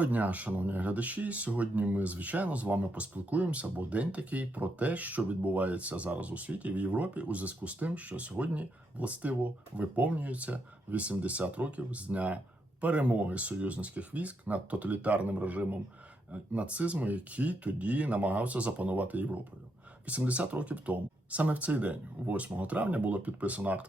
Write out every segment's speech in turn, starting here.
Доброго дня, шановні глядачі. Сьогодні ми, звичайно, з вами поспілкуємося, бо день такий про те, що відбувається зараз у світі в Європі, у зв'язку з тим, що сьогодні властиво виповнюється 80 років з дня перемоги союзницьких військ над тоталітарним режимом е, нацизму, який тоді намагався запанувати Європою. 80 років тому, саме в цей день, 8 травня, було підписано акт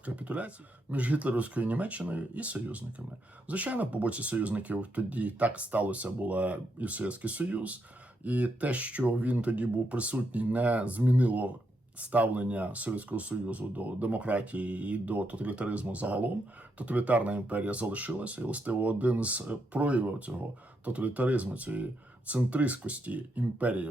капітуляції між гітлерівською Німеччиною і союзниками. Звичайно, по боці союзників тоді так сталося, була і Совєтський Союз, і те, що він тоді був присутній, не змінило ставлення Совєтського Союзу до демократії і до тоталітаризму загалом. Тоталітарна імперія залишилася, і властиво один з проявів цього тоталітаризму цієї центристськості імперії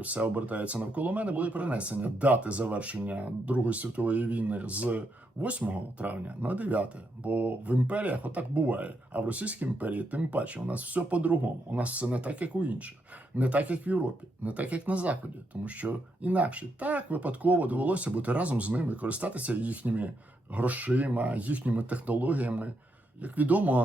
все обертається навколо мене. Були перенесення дати завершення Другої світової війни з 8 травня на 9, бо в імперіях отак буває. А в Російській імперії тим паче у нас все по-другому. У нас все не так, як у інших, не так, як в Європі, не так, як на Заході, тому що інакше так випадково довелося бути разом з ними, користатися їхніми грошима, їхніми технологіями. Як відомо,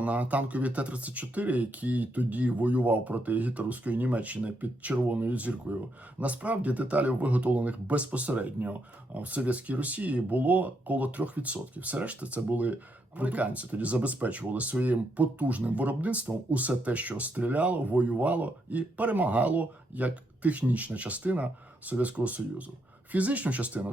на танкові Т-34, який тоді воював проти гітлерівської Німеччини під червоною зіркою, насправді деталів, виготовлених безпосередньо в совєтській Росії, було коло 3%. Все решта це були американці. Тоді забезпечували своїм потужним виробництвом усе те, що стріляло, воювало і перемагало як технічна частина Совєтського Союзу. Фізичну частину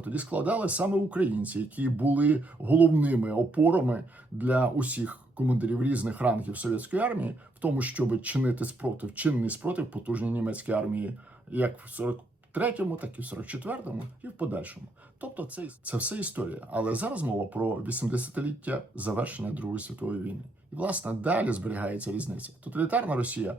тоді складали саме українці, які були головними опорами для усіх командирів різних рангів совєтської армії, в тому, щоб чинити спротив, чинний спротив потужній німецькій армії, як в 43-му, так і в 44-му, і в подальшому. Тобто, це це все історія. Але зараз мова про 80-ліття завершення Другої світової війни. І власне далі зберігається різниця. Тоталітарна Росія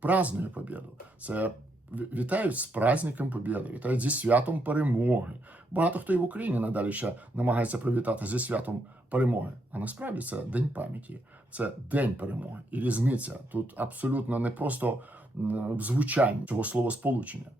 празднує побіду. Це вітають з праздником Побєди, вітають зі святом перемоги. Багато хто і в Україні надалі ще намагається привітати зі святом перемоги. А насправді це день пам'яті, це день перемоги. І різниця тут абсолютно не просто в звучанні цього словосполучення.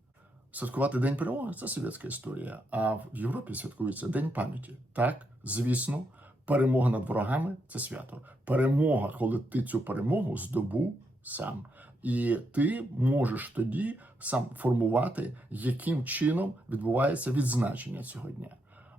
Святкувати День перемоги це совєтська історія. А в Європі святкується День пам'яті. Так, звісно, перемога над ворогами це свято. Перемога, коли ти цю перемогу здобув сам. І ти можеш тоді сам формувати, яким чином відбувається відзначення цього дня.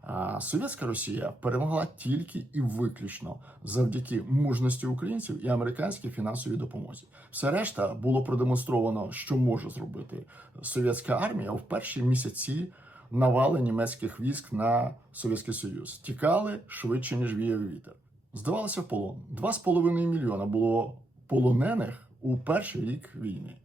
А совєтська Росія перемогла тільки і виключно завдяки мужності українців і американській фінансовій допомозі. Все решта було продемонстровано, що може зробити совєтська армія в перші місяці навали німецьких військ на Совєтський Союз. Тікали швидше ніж віяв вітер. Здавалося в полон. Два з половиною мільйона було полонених у перший рік війни.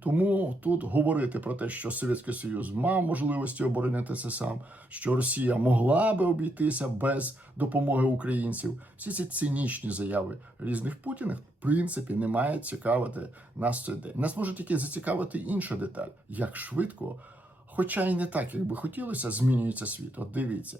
Тому тут говорити про те, що Совєтський Союз мав можливості оборонитися сам, що Росія могла би обійтися без допомоги українців. Всі ці цинічні заяви різних путіних в принципі не мають цікавити нас цей день. Нас може тільки зацікавити інша деталь, як швидко, хоча й не так, як би хотілося, змінюється світ. От дивіться.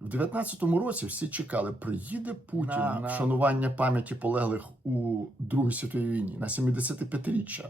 В 19-му році всі чекали, приїде Путін на, на вшанування пам'яті полеглих у Другій світовій війні на 75-річчя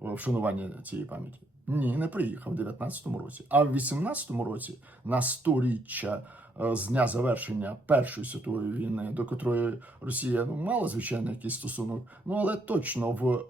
вшанування цієї пам'яті. Ні, не приїхав в 19-му році. А в 18-му році на 100-річчя з дня завершення Першої світової війни, до котрої Росія ну мала звичайно якийсь стосунок. Ну але точно в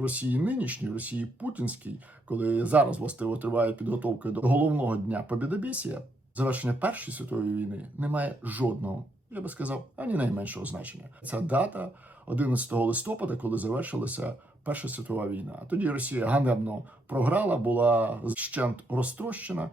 Росії нинішній, Росії Путінській, коли зараз властиво триває підготовка до головного дня Побєдобєсія, завершення Першої світової війни не має жодного, я би сказав, ані найменшого значення. Ця дата 11 листопада, коли завершилася Перша світова війна. Тоді Росія ганебно програла, була щент розтрощена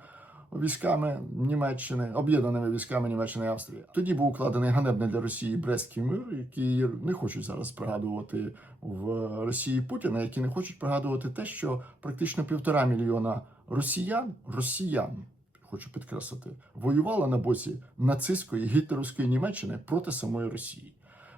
військами Німеччини, об'єднаними військами Німеччини і Австрії. Тоді був укладений ганебний для Росії Брестський мир, який не хочуть зараз пригадувати в Росії Путіна, які не хочуть пригадувати те, що практично півтора мільйона росіян росіян. Хочу підкреслити, воювала на боці нацистської гітлерівської Німеччини проти самої Росії.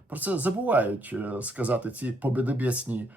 Про це забувають сказати ці победобєсні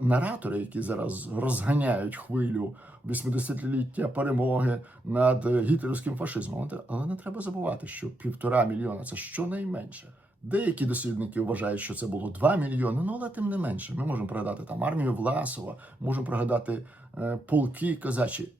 наратори, які зараз розганяють хвилю 80-ліття перемоги над гітлерівським фашизмом. Але не треба забувати, що півтора мільйона це щонайменше. Деякі дослідники вважають, що це було 2 мільйони. Ну але тим не менше, ми можемо пригадати там армію Власова, можемо пригадати е, полки козачі.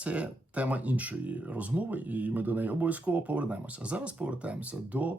Це тема іншої розмови, і ми до неї обов'язково повернемося. Зараз повертаємося до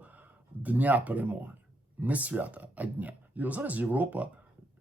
Дня перемоги, не свята, а дня. І зараз Європа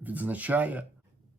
відзначає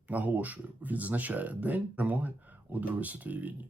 наголошую, відзначає День перемоги у Другій світовій війні.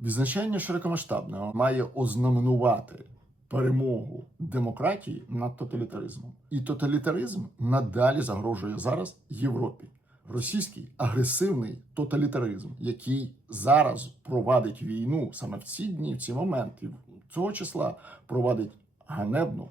Відзначання широкомасштабне має ознаменувати перемогу демократії над тоталітаризмом. І тоталітаризм надалі загрожує зараз Європі. Російський агресивний тоталітаризм, який зараз провадить війну саме в ці дні, в ці моменти, цього числа провадить ганебну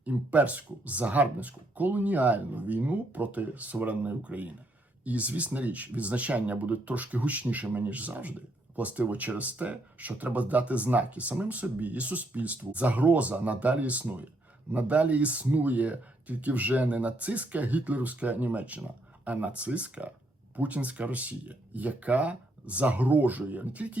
імперську, загарбницьку, колоніальну війну проти суверенної України. І звісна річ, відзначання будуть трошки гучнішими ніж завжди. Властиво через те, що треба дати знаки самим собі і суспільству. Загроза надалі існує. Надалі існує тільки вже не нацистська гітлерівська Німеччина, а нацистська путінська Росія, яка загрожує не тільки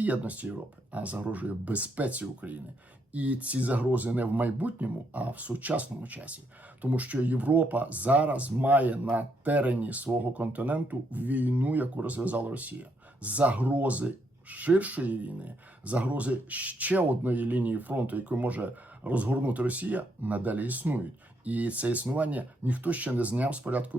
єдності Європи, а загрожує безпеці України. І ці загрози не в майбутньому, а в сучасному часі, тому що Європа зараз має на терені свого континенту війну, яку розв'язала Росія, загрози ширшої війни, загрози ще одної лінії фронту, яку може розгорнути Росія, надалі існують. І це існування ніхто ще не зняв з порядку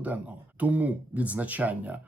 денного. Тому відзначання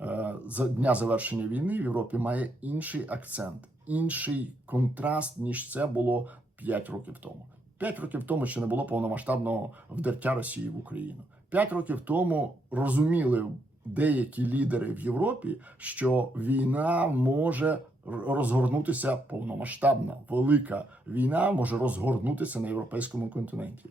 е, дня завершення війни в Європі має інший акцент, інший контраст ніж це було 5 років тому. 5 років тому ще не було повномасштабного вдертя Росії в Україну. 5 років тому розуміли деякі лідери в Європі, що війна може розгорнутися повномасштабна, велика війна може розгорнутися на європейському континенті.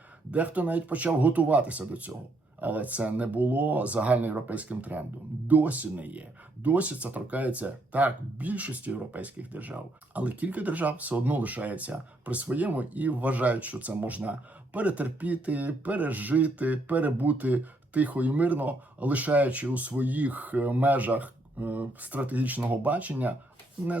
Дехто навіть почав готуватися до цього. Але це не було загальноєвропейським трендом. Досі не є. Досі це торкається так більшості європейських держав, але кілька держав все одно лишається при своєму і вважають, що це можна перетерпіти, пережити, перебути тихо і мирно, лишаючи у своїх е, межах е, стратегічного бачення, не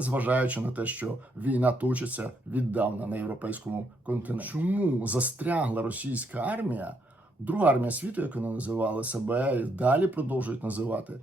зважаючи на те, що війна точиться віддавна на європейському континенті. Чому застрягла російська армія? Друга армія світу, як вони називали себе, і далі продовжують називати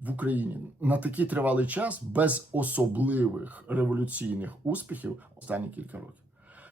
в Україні на такий тривалий час без особливих революційних успіхів останні кілька років.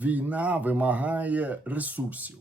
Війна вимагає ресурсів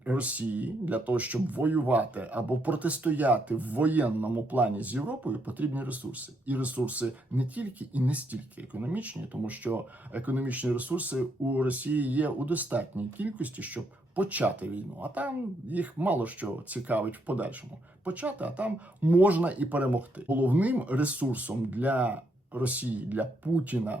Росії для того, щоб воювати або протистояти в воєнному плані з Європою, потрібні ресурси, і ресурси не тільки і не стільки економічні, тому що економічні ресурси у Росії є у достатній кількості, щоб почати війну. А там їх мало що цікавить в подальшому. Почати, а там можна і перемогти. Головним ресурсом для Росії для Путіна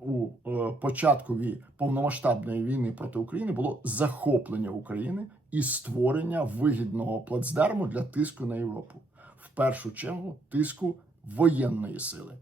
у е, початкові повномасштабної війни проти України було захоплення України і створення вигідного плацдарму для тиску на Європу. В першу чергу тиску воєнної сили,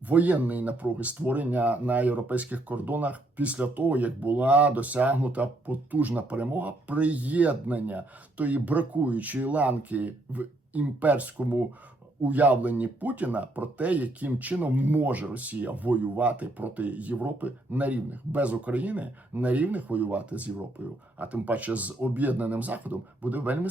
воєнної напруги створення на європейських кордонах після того, як була досягнута потужна перемога, приєднання тої бракуючої ланки в імперському уявленні Путіна про те, яким чином може Росія воювати проти Європи на рівних без України на рівних воювати з Європою, а тим паче з об'єднаним заходом буде вельми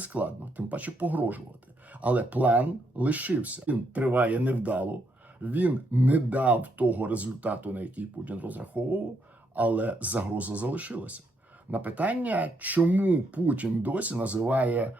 складно, тим паче погрожувати. Але план лишився. Він триває невдало. Він не дав того результату, на який Путін розраховував, але загроза залишилася. На питання, чому Путін досі називає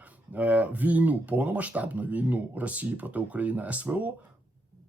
війну, повномасштабну війну Росії проти України СВО,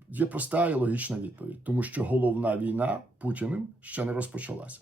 є проста і логічна відповідь, тому що головна війна Путіним ще не розпочалася.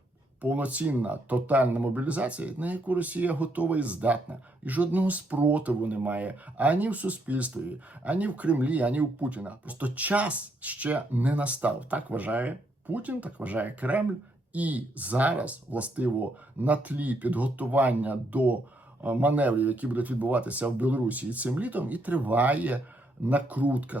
Повноцінна тотальна мобілізація, на яку Росія готова і здатна, і жодного спротиву немає ані в суспільстві, ані в Кремлі, ані у Путіна. Просто час ще не настав. Так вважає Путін, так вважає Кремль. І зараз, властиво, на тлі підготування до е, маневрів, які будуть відбуватися в Білорусі цим літом, і триває накрутка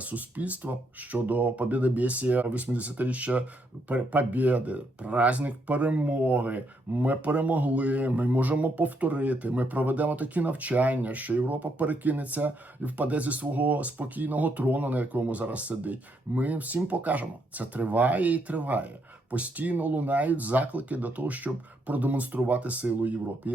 суспільства щодо побєдобєсія 80-річчя пер- Побєди, праздник перемоги. Ми перемогли, ми можемо повторити. Ми проведемо такі навчання, що Європа перекинеться і впаде зі свого спокійного трону, на якому зараз сидить. Ми всім покажемо. Це триває і триває. Постійно лунають заклики до того, щоб продемонструвати силу Європі. І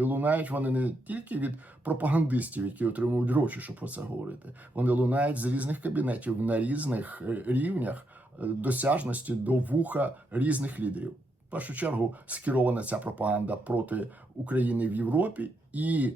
лунають вони не тільки від пропагандистів, які отримують гроші, щоб про це говорити. Вони лунають з різних кабінетів на різних е, рівнях е, досяжності до вуха різних лідерів. В першу чергу скерована ця пропаганда проти України в Європі і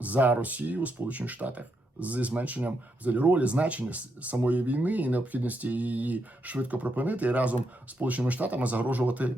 за Росію у Сполучених Штатах зі зменшенням взагалі ролі значення самої війни і необхідності її швидко припинити і разом з Сполученими Штатами загрожувати.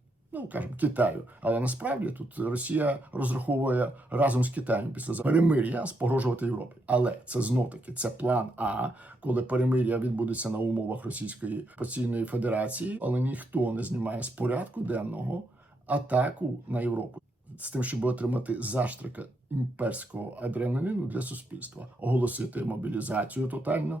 Ну, кажемо, Китаю. Але насправді тут Росія розраховує разом з Китаєм після перемир'я спогрожувати Європі. Але це знов таки це план А, коли перемир'я відбудеться на умовах Російської Поційної Федерації, але ніхто не знімає з порядку денного атаку на Європу з тим, щоб отримати заштрика імперського адреналіну для суспільства, оголосити мобілізацію тотально.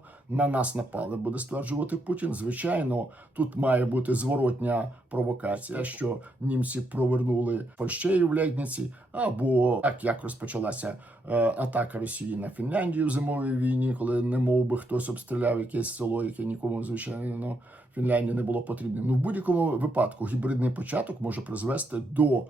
На нас напали, буде стверджувати Путін. Звичайно, тут має бути зворотня провокація, що німці провернули Польщею в Легніці, або так як розпочалася е, атака Росії на Фінляндію в зимовій війні, коли не мов би хтось обстріляв якесь село, яке нікому звичайно Фінляндії не було потрібно. Ну в будь-якому випадку гібридний початок може призвести до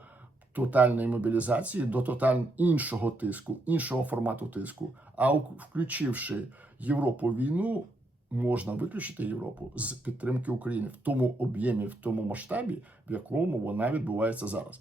тотальної мобілізації, до тотально іншого тиску, іншого формату тиску. А включивши Європу війну, можна виключити Європу з підтримки України в тому об'ємі, в тому масштабі, в якому вона відбувається зараз.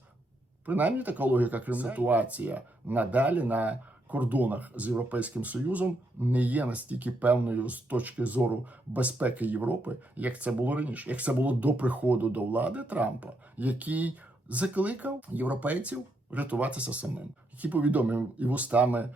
Принаймні така логіка. Ситуація надалі на кордонах з Європейським Союзом не є настільки певною з точки зору безпеки Європи, як це було раніше, як це було до приходу до влади Трампа, який закликав європейців рятуватися самим, який повідомив і вустами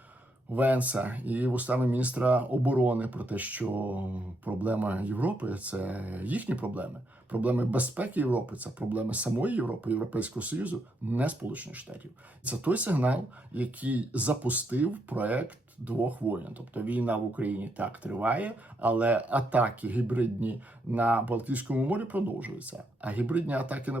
Венса, і вустами міністра оборони про те, що проблема Європи це їхні проблеми. Проблеми безпеки Європи це проблеми самої Європи, Європейського Союзу, не Сполучених Штатів. Це той сигнал, який запустив проект двох воєн. Тобто війна в Україні так триває, але атаки гібридні на Балтійському морі продовжуються. А гібридні атаки на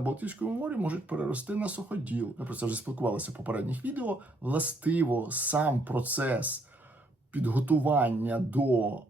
Балтійському морі можуть перерости на суходіл. Ми про це вже спілкувалися в попередніх відео. Властиво сам процес підготування до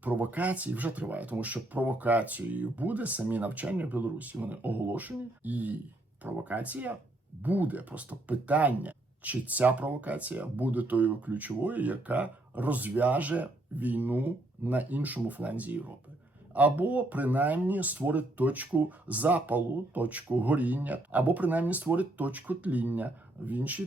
провокацій вже триває, тому що провокацією буде самі навчання в Білорусі. Вони оголошені, і провокація буде просто питання, чи ця провокація буде тою ключовою, яка розв'яже війну на іншому фланзі Європи. Або принаймні створить точку запалу, точку горіння, або принаймні створить точку тління в іншій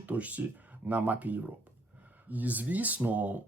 точці на мапі Європи. І звісно,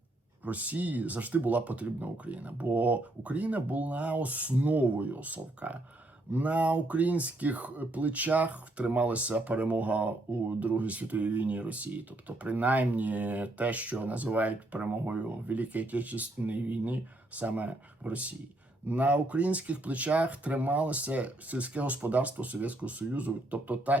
Росії завжди була потрібна Україна, бо Україна була основою совка. На українських плечах трималася перемога у Другій світовій війні Росії. Тобто, принаймні, те, що називають перемогою в Великій Отечественній війні, саме в Росії. На українських плечах трималося сільське господарство Совєтського Союзу, тобто та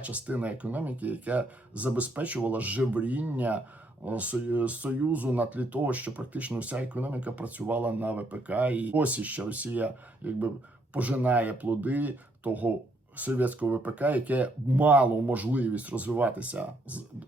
частина економіки, яка забезпечувала живріння е, Союзу на тлі того, що практично вся економіка працювала на ВПК, і ось іще Росія якби пожинає плоди того совєтського ВПК, яке мало можливість розвиватися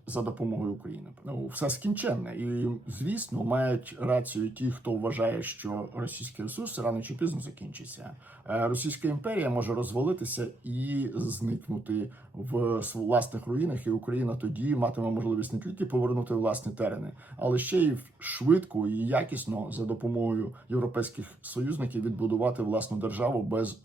за допомогою України. Ну все скінченне, і звісно, мають рацію ті, хто вважає, що російський ресурс рано чи пізно закінчиться. Е, Російська імперія може розвалитися і зникнути в власних руїнах, і Україна тоді матиме можливість не тільки повернути власні терени, але ще й швидко і якісно за допомогою європейських союзників відбудувати власну державу без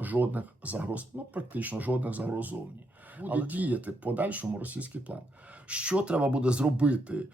жодних загроз, ну практично жодних загроз зовні. Але діяти подальшому російський план. Що треба буде зробити е,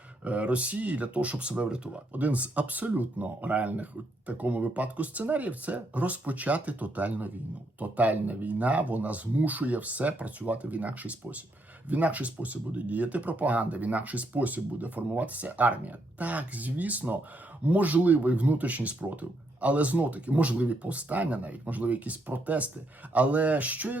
Росії для того, щоб себе врятувати? Один з абсолютно реальних у такому випадку сценаріїв це розпочати тотальну війну. Тотальна війна вона змушує все працювати в інакший спосіб. В інакший спосіб буде діяти пропаганда, в інакший спосіб буде формуватися армія. Так, звісно, можливий внутрішній спротив, але знов таки можливі повстання, навіть можливі якісь протести. Але що є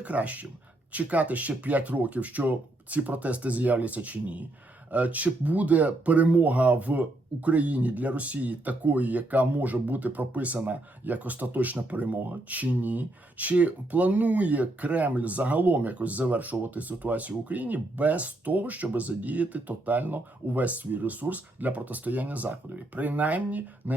кращим? Чекати ще 5 років, що ці протести з'являться чи ні? Е, Чи буде перемога в Україні для Росії такою, яка може бути прописана як остаточна перемога, чи ні? Чи планує Кремль загалом якось завершувати ситуацію в Україні без того, щоб задіяти тотально увесь свій ресурс для протистояння Заходові, принаймні на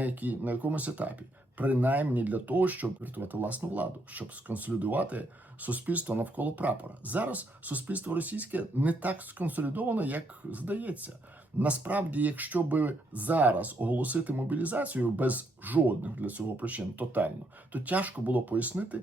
які на якомусь етапі? Принаймні для того, щоб врятувати власну владу, щоб сконсолідувати суспільство навколо прапора. Зараз суспільство російське не так сконсолідовано, як здається. Насправді, якщо би зараз оголосити мобілізацію без жодних для цього причин тотально, то тяжко було пояснити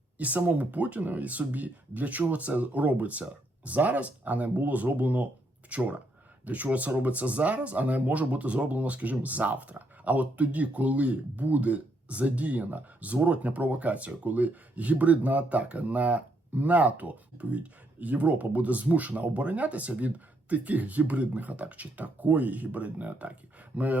і самому Путіну, і собі, для чого це робиться зараз, а не було зроблено вчора. Для чого це робиться зараз, а не може бути зроблено, скажімо, завтра. А от тоді, коли буде задіяна зворотня провокація, коли гібридна атака на НАТО, відповідь Європа буде змушена оборонятися від таких гібридних атак чи такої гібридної атаки. Ми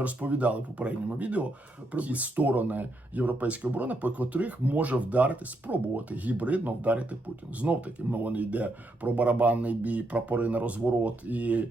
розповідали в попередньому відео про ті сторони європейської оборони, по котрих може вдарити, спробувати гібридно вдарити Путін. Знов таки мова не йде про барабанний бій, прапори на розворот і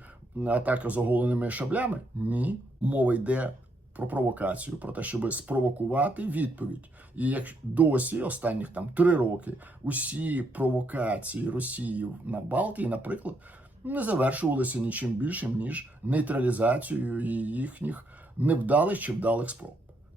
атака з оголеними шаблями. Ні, мова йде про провокацію, про те, щоб спровокувати відповідь. І як досі, останніх там три роки, усі провокації Росії на Балтії, наприклад, не завершувалися нічим більшим ніж нейтралізацією їхніх невдалих чи вдалих спроб.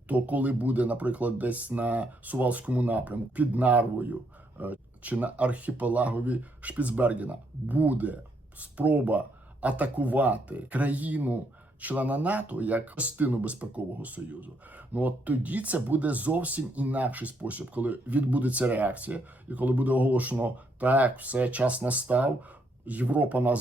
То коли буде, наприклад, десь на Сувалському напрямку під Нарвою е, чи на архіпелагові Шпіцбергена буде спроба атакувати країну члена НАТО як частину безпекового союзу. Ну от тоді це буде зовсім інакший спосіб, коли відбудеться реакція, і коли буде оголошено так, все час настав. Європа нас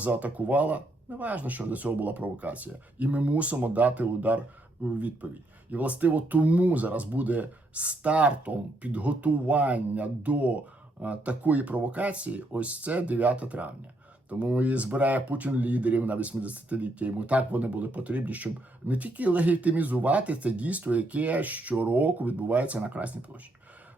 заатакувала. Неважно, що до цього була провокація, і ми мусимо дати удар у відповідь. І властиво тому зараз буде стартом підготування до е, такої провокації. Ось це 9 травня. Тому і збирає Путін лідерів на 80-ліття. Йому так вони були потрібні, щоб не тільки легітимізувати це дійство, яке щороку відбувається на Красній площі.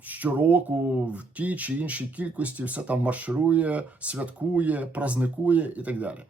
Щороку в тій чи іншій кількості все там марширує, святкує, празникує і так далі.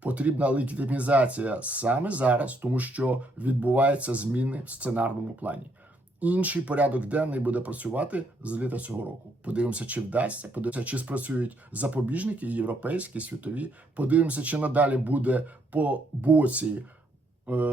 Потрібна легітимізація саме зараз, тому що відбуваються зміни в сценарному плані. Інший порядок денний буде працювати з літа цього року. Подивимося, чи вдасться. Подивимося, чи спрацюють запобіжники європейські, світові. Подивимося, чи надалі буде по боці е,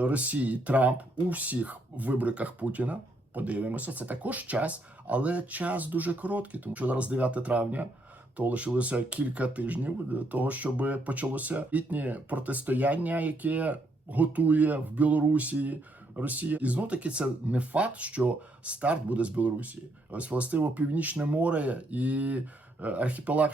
Росії Трамп у всіх вибриках Путіна. Подивимося, це також час, але час дуже короткий, тому що зараз 9 травня. То лишилося кілька тижнів для того, щоб почалося літнє протистояння, яке готує в Білорусі Росія. І знов таки це не факт, що старт буде з Білорусі. Ось властиво Північне море і е, архіпелаг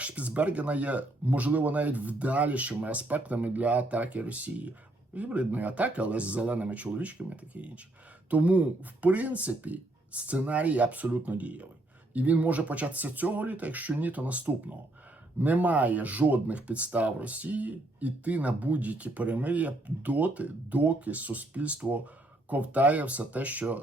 Шпіцбергена є можливо навіть вдалішими аспектами для атаки Росії. Гібридної атаки, але з зеленими чоловічками, таке інше. Тому, в принципі, сценарій абсолютно дієвий. І він може початися цього літа, якщо ні, то наступного. Немає жодних підстав Росії йти на будь-які перемир'я доти, доки суспільство ковтає все те, що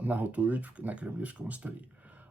наготують на кремлівському столі.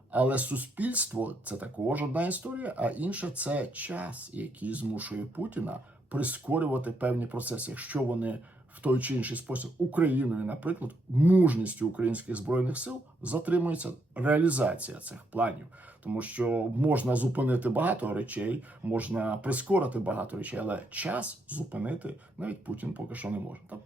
Але суспільство це також одна історія, а інша це час, який змушує Путіна прискорювати певні процеси, якщо вони в той чи інший спосіб Україною, наприклад, мужністю українських збройних сил затримується реалізація цих планів, тому що можна зупинити багато речей, можна прискорити багато речей, але час зупинити навіть Путін поки що не може. Та в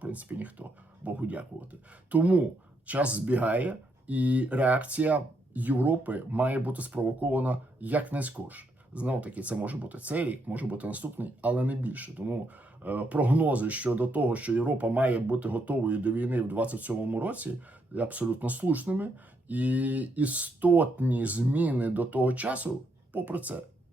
принципі ніхто Богу дякувати. Тому час збігає, і реакція Європи має бути спровокована якнайскорше. Знов таки, це може бути цей рік, може бути наступний, але не більше. Тому е, прогнози щодо того, що Європа має бути готовою до війни в 27-му році, є абсолютно слушними. І істотні зміни до того часу, попри це,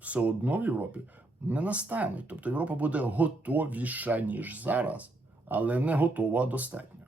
все одно в Європі не настануть. Тобто Європа буде готовіша ніж зараз, але не готова достатньо.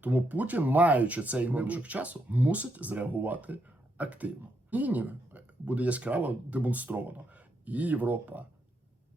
Тому Путін, маючи цей проміжок часу, мусить зреагувати активно. Нині буде яскраво демонстровано і Європа,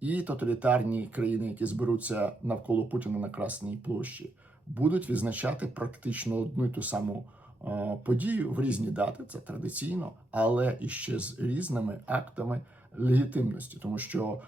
і тоталітарні країни, які зберуться навколо Путіна на Красній площі, будуть відзначати практично одну і ту саму е, подію в різні дати, це традиційно, але іще з різними актами легітимності, тому що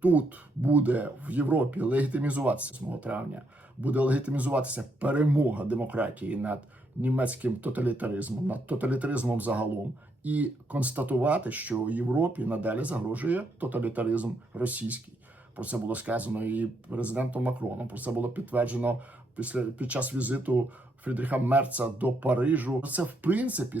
тут буде в Європі легітимізуватися 8 травня, буде легітимізуватися перемога демократії над німецьким тоталітаризмом, над тоталітаризмом загалом, і констатувати, що в Європі надалі загрожує тоталітаризм російський. Про це було сказано і президентом Макроном. Про це було підтверджено після під час візиту Фрідріха Мерца до Парижу. Це в принципі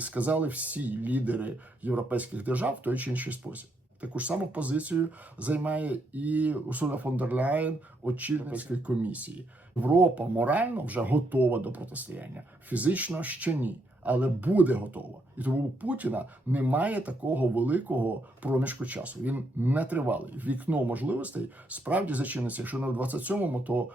сказали всі лідери європейських держав в той чи інший спосіб. Таку ж саму позицію займає і Урсула фон дер Ляєн, очільник комісії. Європа морально вже готова до протистояння, фізично ще ні. але буде готова. І тому у Путіна немає такого великого проміжку часу. Він не тривалий. Вікно можливостей справді зачиниться. Якщо не в 27-му, то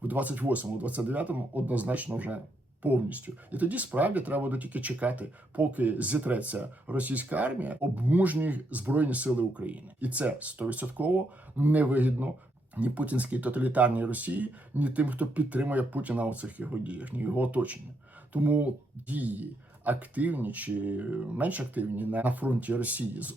в 28-му, в 29-му однозначно вже повністю. І тоді справді треба буде тільки чекати, поки зітреться російська армія об мужні збройні сили України, і це стовідсотково невигідно. Ні путінській тоталітарній Росії, ні тим, хто підтримує Путіна у цих його діях, ні його оточення. Тому дії активні чи менш активні на фронті Росії з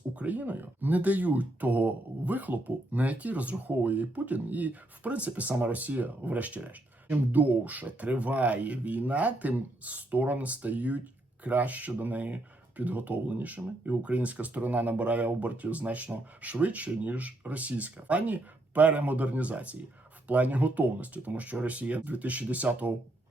Україною не дають того вихлопу, на який розраховує Путін, і в принципі сама Росія, врешті-решт. Чим довше триває війна, тим сторони стають краще до неї підготовленішими, і українська сторона набирає обертів значно швидше ніж російська. В плані перемодернізації, в плані готовності, тому що Росія 2010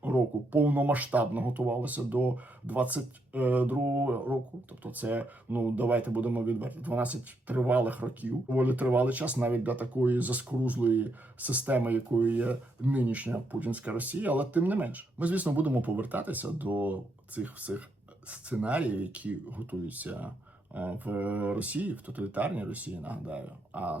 року повномасштабно готувалася до 22 року. Тобто, це ну давайте будемо відверті, 12 тривалих років. Доволі тривалий час навіть для такої заскорузлої системи, якою є нинішня путінська Росія. Але тим не менш, ми звісно будемо повертатися до цих всіх сценаріїв, які готуються. Е, В Росії, в тоталітарній Росії, нагадаю, а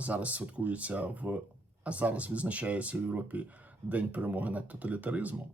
зараз святкується в а зараз відзначається в Європі День перемоги над тоталітаризмом.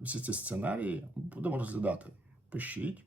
Всі ці сценарії будемо розглядати. Пишіть,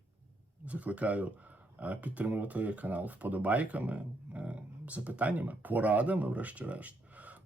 закликаю е, підтримувати канал вподобайками, е, запитаннями, порадами, врешті-решт.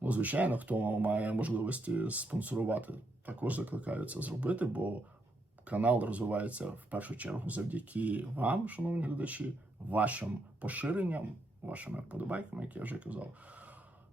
Ну, звичайно, хто має можливості спонсорувати, також закликаю це зробити, бо канал розвивається в першу чергу завдяки вам, шановні глядачі, вашим поширенням, вашими вподобайками, як я вже казав.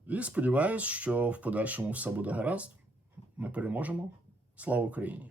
І сподіваюсь, що в подальшому все буде гаразд. Ми переможемо. Слава Україні!